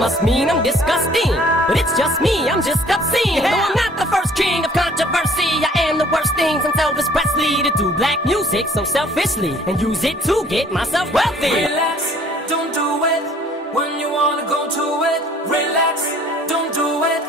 must mean I'm disgusting. But it's just me, I'm just obscene. Though I'm not the first king of controversy, I am the worst thing since Elvis Presley to do black music so selfishly and use it to get myself wealthy. Relax, don't do it when you wanna go to it. Relax, don't do it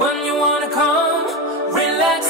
when you wanna come. Relax,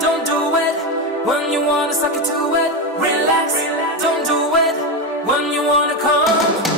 don't do it when you wanna suck it to it. Relax, don't do it when you wanna come.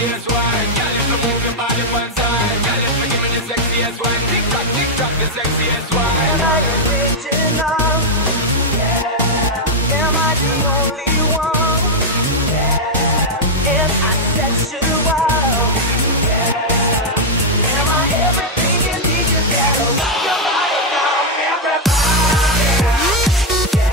Everybody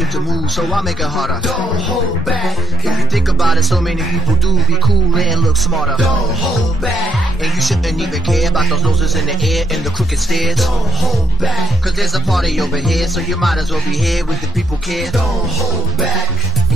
initiative to move, so I make it harder. Don't hold back. If you think about it, so many people do be cool and look smarter. Don't hold back. And you shouldn't even care about those noses in the air and the crooked stairs. Don't hold back. Cause there's a party over here, so you might as well be here with the people care. Don't hold back.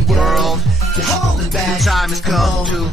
World, You're holding the time has come to.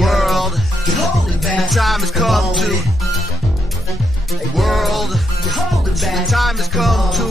World, You're holding the time has come to. World, You're holding the time has come to.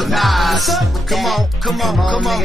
Galvanize. Come on, come on, come on.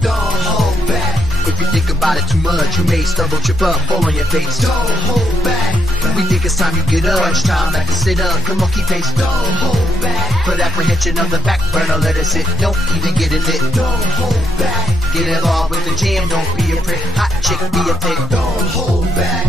Don't hold back. If you think about it too much, you may stumble, trip up, fall on your face. Don't hold back. We think it's time you get up. Crunch time, like to sit up. Come on, keep pace. Don't hold back. Put apprehension on the back burner, let it sit. Don't even get it lit. Don't hold back. Get involved with the jam, don't be a prick. Hot chick, be a pig. Don't hold back.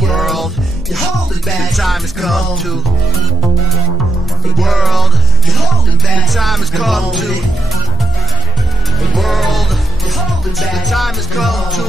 World, You're holding back. the time has come to. The world, You're holding back. the time has come to. The world, You're holding the time has come to.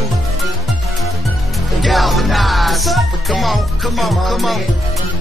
Galvanize. Come on, come on, come on.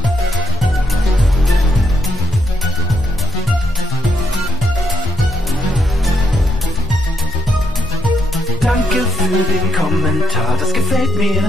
Danke für den Kommentar, das gefällt mir.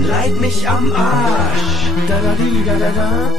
Leid mich am Arsch. Da da di, da da da.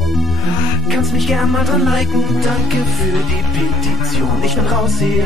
Kannst mich gern mal dran liken. Danke für die Petition. Ich bin raus hier.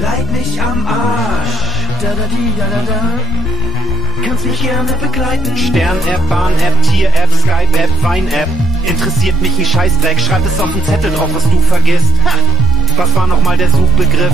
Leid mich am Arsch. Da da di, da da da. Kannst mich gerne begleiten. Stern-App, Bahn-App, Tier-App, Skype-App, Wein-App. Interessiert mich ein Scheißdreck, schreib es auf den Zettel drauf, was du vergisst. Ha! Was war nochmal der Suchbegriff?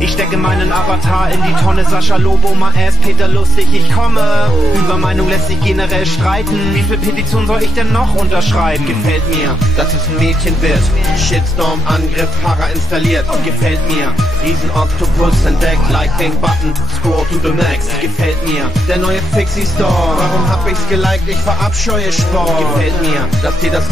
Ich stecke meinen Avatar in die Tonne, Sascha Lobo, Maes, Peter Lustig, ich komme. Über Meinung lässt sich generell streiten. Wie viel Petition soll ich denn noch unterschreiben? Gefällt mir, dass es ein Mädchen wird. Shitstorm, Angriff, Para installiert. Gefällt mir, Riesen Octopus entdeckt. Like den Button, scroll to the next. Gefällt mir, der neue Fixie Store. Warum hab ich's geliked? Ich verabscheue Sport. Gefällt mir, dass dir das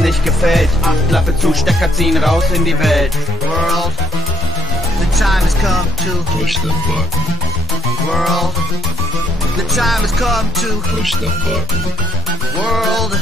nicht gefällt. Acht Klappe zu, Stecker ziehen, raus in die Welt. World, the time has come to push the button. World, the time has come to push the button. World,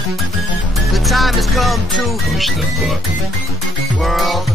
the time has come to push the button. World,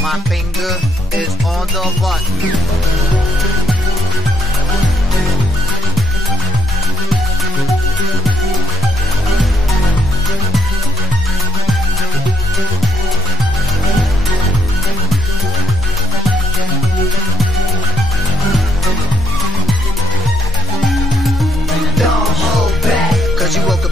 my finger is on the button.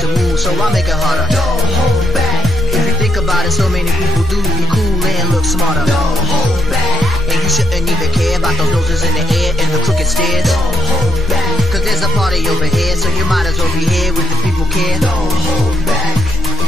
To move, so I make it harder. Don't hold back. If you think about it, so many people do. Be cool and look smarter. Don't hold back. And you shouldn't even care about those noses in the air and the crooked stairs. Don't hold back. Cause there's a party over here, so you might as well be here with the people care. Don't hold back.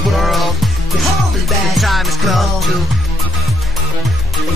World, You're holding back. the time has come to.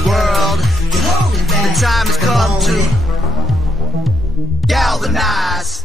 World, You're holding back. the time has come to. Galvanize.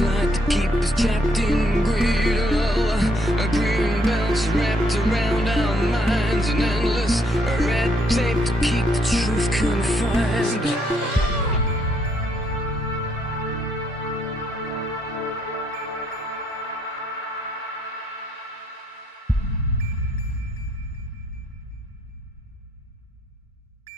Like to keep his trapped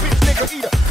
bitch nigga eater.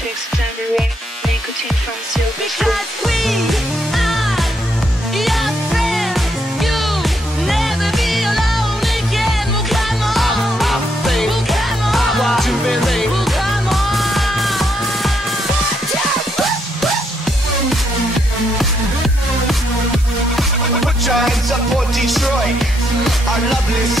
Our lovely